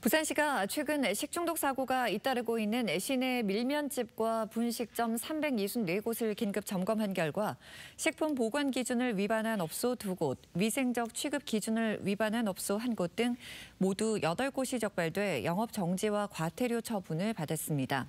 부산시가 최근 식중독 사고가 잇따르고 있는 시내 밀면집과 분식점 364곳을 긴급 점검한 결과 식품 보관 기준을 위반한 업소 2곳, 위생적 취급 기준을 위반한 업소 1곳 등 모두 8곳이 적발돼 영업 정지와 과태료 처분을 받았습니다.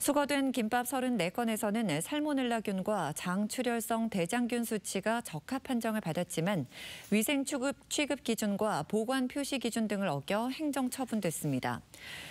수거된 김밥 34건에서는 살모넬라균과 장출혈성 대장균 수치가 적합 판정을 받았지만 위생 취급, 취급 기준과 보관 표시 기준 등을 어겨 행정 처분됐습니다.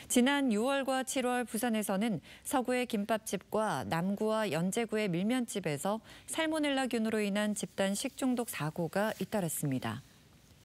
지난 6월과 7월 부산에서는 서구의 김밥집과 남구와 연제구의 밀면집에서 살모넬라균으로 인한 집단 식중독 사고가 잇따랐습니다.